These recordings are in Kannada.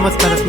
ನಮಸ್ಕಾರ ಸ್ನೇಹಿತರೆ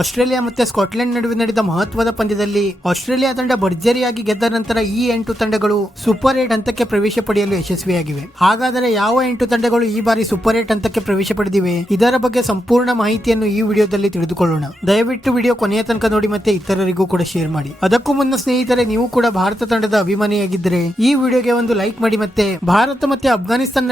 ಆಸ್ಟ್ರೇಲಿಯಾ ಮತ್ತೆ ಸ್ಕಾಟ್ಲೆಂಡ್ ನಡುವೆ ನಡೆದ ಮಹತ್ವದ ಪಂದ್ಯದಲ್ಲಿ ಆಸ್ಟ್ರೇಲಿಯಾ ತಂಡ ಭರ್ಜರಿಯಾಗಿ ಗೆದ್ದ ನಂತರ ಈ ಎಂಟು ತಂಡಗಳು ಸೂಪರ್ ಏಟ್ ಹಂತಕ್ಕೆ ಪ್ರವೇಶ ಪಡೆಯಲು ಯಶಸ್ವಿಯಾಗಿವೆ. ಹಾಗಾದರೆ ಯಾವ ಎಂಟು ತಂಡಗಳು ಈ ಬಾರಿ ಸೂಪರ್ ಏಟ್ ಹಂತಕ್ಕೆ ಪ್ರವೇಶ ಪಡೆದಿವೆ? ಇದರ ಬಗ್ಗೆ ಸಂಪೂರ್ಣ ಮಾಹಿತಿಯನ್ನು ಈ ವಿಡಿಯೋದಲ್ಲಿ ತಿಳಿದುಕೊಳ್ಳೋಣ. ದಯವಿಟ್ಟು ವಿಡಿಯೋ ಕೊನೆಯ ತನಕ ನೋಡಿ ಮತ್ತೆ ಇತರರಿಗೂ ಕೂಡ ಶೇರ್ ಮಾಡಿ. ಅದಕ್ಕೂ ಮುನ್ನ ಸ್ನೇಹಿತರೆ, ನೀವು ಕೂಡ ಭಾರತ ತಂಡದ ಅಭಿಮಾನಿಯಾಗಿದ್ದರೆ ಈ ವಿಡಿಯೋಗೆ ಒಂದು ಲೈಕ್ ಮಾಡಿ ಮತ್ತೆ ಭಾರತ ಮತ್ತೆ ಅಫ್ಘಾನಿಸ್ತಾನ್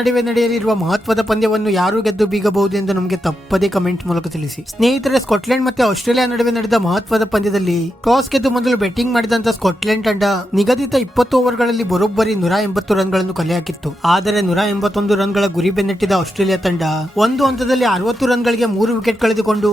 ನಡುವೆ ನಡೆಯಲಿರುವ ಮಹತ್ವದ ಪಂದ್ಯವನ್ನು ಯಾರು ಗೆದ್ದು ಬೀಗಬಹುದು ಎಂದು ನಮಗೆ ತಪ್ಪದೇ ಕಮೆಂಟ್ ಮೂಲಕ ತಿಳಿಸಿ. ಸ್ನೇಹಿತರೆ, ಸ್ಕಾಟ್ಲೆಂಡ್ ಮತ್ತೆ ಆಸ್ಟ್ರೇಲಿಯಾ ನಡುವೆ ನಡೆದ ಮಹತ್ವದ ಪಂದ್ಯದಲ್ಲಿ ಟಾಸ್ ಗೆದ್ದು ಮೊದಲು ಬ್ಯಾಟಿಂಗ್ ಮಾಡಿದಂತ ಸ್ಕಾಟ್ಲೆಂಡ್ ತಂಡ ನಿಗದಿತ ಇಪ್ಪತ್ತು ಓವರ್ಗಳಲ್ಲಿ ಬರೋಬ್ಬರಿ ನೂರ ಎಂಬತ್ತು ರನ್ಗಳನ್ನು ಕಲೆ ಹಾಕಿತ್ತು ಆದರೆ ನೂರ ಎಂಬತ್ತೊಂದು ರನ್ಗಳ ಗುರಿ ಬೆನ್ನಟ್ಟಿದ ಆಸ್ಟ್ರೇಲಿಯಾ ತಂಡ ಒಂದು ಹಂತದಲ್ಲಿ ಅರವತ್ತು ರನ್ಗಳಿಗೆ ಮೂರು ವಿಕೆಟ್ ಕಳೆದುಕೊಂಡು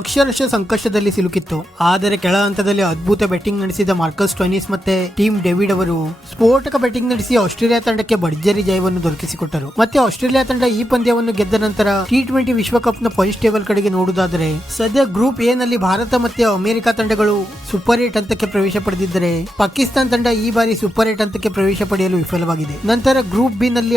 ಅಕ್ಷರಶಃ ಸಂಕಷ್ಟದಲ್ಲಿ ಸಿಲುಕಿತ್ತು. ಆದರೆ ಕೆಳ ಹಂತದಲ್ಲಿ ಅದ್ಭುತ ಬ್ಯಾಟಿಂಗ್ ನಡೆಸಿದ ಮಾರ್ಕಸ್ ಟೊನಿಸ್ ಮತ್ತೆ ಟೀಮ್ ಡೇವಿಡ್ ಅವರು ಸ್ಫೋಟಕ ಬ್ಯಾಟಿಂಗ್ ನಡೆಸಿ ಆಸ್ಟ್ರೇಲಿಯಾ ತಂಡಕ್ಕೆ ಭರ್ಜರಿ ಜಯವನ್ನು ದೊರಕಿಸಿಕೊಟ್ಟರು. ಮತ್ತೆ ಆಸ್ಟ್ರೇಲಿಯಾ ತಂಡ ಈ ಪಂದ್ಯವನ್ನು ಗೆದ್ದ ನಂತರ ಟಿ ಟ್ವೆಂಟಿ ವಿಶ್ವಕಪ್ನ ಫಸ್ಟ್ ಟೇಬಲ್ ಕಡೆಗೆ ನೋಡುವುದಾದರೆ ಸದ್ಯ ಗ್ರೂಪ್ ಎ ಭಾರತ ಮತ್ತೆ ಅಮೆರಿಕ ತಂಡಗಳು ಸೂಪರ್ ಏಟ್ ಹಂತಕ್ಕೆ ಪ್ರವೇಶ ಪಡೆದಿದ್ದರೆ ಪಾಕಿಸ್ತಾನ ತಂಡ ಈ ಬಾರಿ ಸೂಪರ್ ಏಟ್ ಹಂತಕ್ಕೆ ಪ್ರವೇಶ ಪಡೆಯಲು ವಿಫಲವಾಗಿದೆ. ನಂತರ ಗ್ರೂಪ್ ಬಿ ನಲ್ಲಿ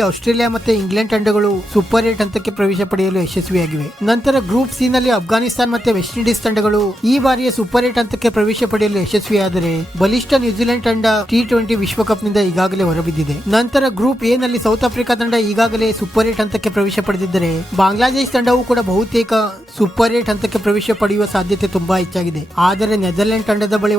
ಆಸ್ಟ್ರೇಲಿಯಾ ಮತ್ತೆ ಇಂಗ್ಲೆಂಡ್ ತಂಡಗಳು ಸೂಪರ್ ಏಟ್ ಹಂತಕ್ಕೆ ಪ್ರವೇಶ ಪಡೆಯಲು ಯಶಸ್ವಿಯಾಗಿವೆ. ನಂತರ ಗ್ರೂಪ್ ಸಿ ನಲ್ಲಿ ಅಫ್ಘಾನಿಸ್ತಾನ ಮತ್ತೆ ವೆಸ್ಟ್ ಇಂಡೀಸ್ ತಂಡಗಳು ಈ ಬಾರಿಯ ಸೂಪರ್ ಏಟ್ ಹಂತಕ್ಕೆ ಪ್ರವೇಶ ಪಡೆಯಲು ಯಶಸ್ವಿಯಾದರೆ ಬಲಿಷ್ಠ ನ್ಯೂಜಿಲೆಂಡ್ ತಂಡ ಟಿ ಟ್ವೆಂಟಿ ವಿಶ್ವಕಪ್ನಿಂದ ಈಗಾಗಲೇ ಹೊರಬಿದ್ದಿದೆ. ನಂತರ ಗ್ರೂಪ್ ಎ ನಲ್ಲಿ ಸೌತ್ ಆಫ್ರಿಕಾ ತಂಡ ಈಗಾಗಲೇ ಸೂಪರ್ ಏಟ್ ಹಂತಕ್ಕೆ ಪ್ರವೇಶ ಪಡೆದಿದ್ದರೆ ಬಾಂಗ್ಲಾದೇಶ್ ತಂಡವು ಕೂಡ ಬಹುತೇಕ ಸೂಪರ್ ಏಟ್ ಹಂತಕ್ಕೆ ಪ್ರವೇಶ ಪಡೆಯುವ ಸಾಧ್ಯತೆ ತುಂಬಾ ಹೆಚ್ಚಾಗಿದೆ. ಆದರೆ ನೆದರ್ಲೆಂಡ್ ತಂಡದ ಬಳಿ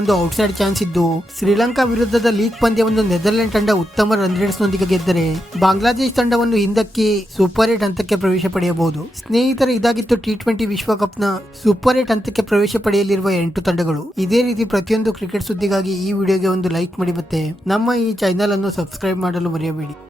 ಒಂದು ಔಟ್ಸೈಡ್ ಚಾನ್ಸ್ ಇದ್ದು, ಶ್ರೀಲಂಕಾ ವಿರುದ್ಧದ ಲೀಗ್ ಪಂದ್ಯವನ್ನು ನೆದರ್ಲೆಂಡ್ ತಂಡ ಉತ್ತಮ ರನ್ ರೇಟ್ಸ್ ನೊಂದಿಗೆ ಗೆದ್ದರೆ ಬಾಂಗ್ಲಾದೇಶ್ ತಂಡವನ್ನು ಹಿಂದಕ್ಕೆ ಸೂಪರ್ ಏಟ್ ಹಂತಕ್ಕೆ ಪ್ರವೇಶ ಪಡೆಯಬಹುದು. ಸ್ನೇಹಿತರೆ, ಇದಾಗಿತ್ತು ಟಿ ಟ್ವೆಂಟಿ ವಿಶ್ವಕಪ್ನ ಸೂಪರ್ ಏಟ್ ಹಂತಕ್ಕೆ ಪ್ರವೇಶ ಪಡೆಯಲಿರುವ ಎಂಟು ತಂಡಗಳು. ಇದೇ ರೀತಿ ಪ್ರತಿಯೊಂದು ಕ್ರಿಕೆಟ್ ಸುದ್ದಿಗಾಗಿ ಈ ವಿಡಿಯೋಗೆ ಒಂದು ಲೈಕ್ ಮಾಡಿ ಮತ್ತೆ ನಮ್ಮ ಈ ಚಾನೆಲ್ ಅನ್ನು ಸಬ್ಸ್ಕ್ರೈಬ್ ಮಾಡಲು ಮರೆಯಬೇಡಿ.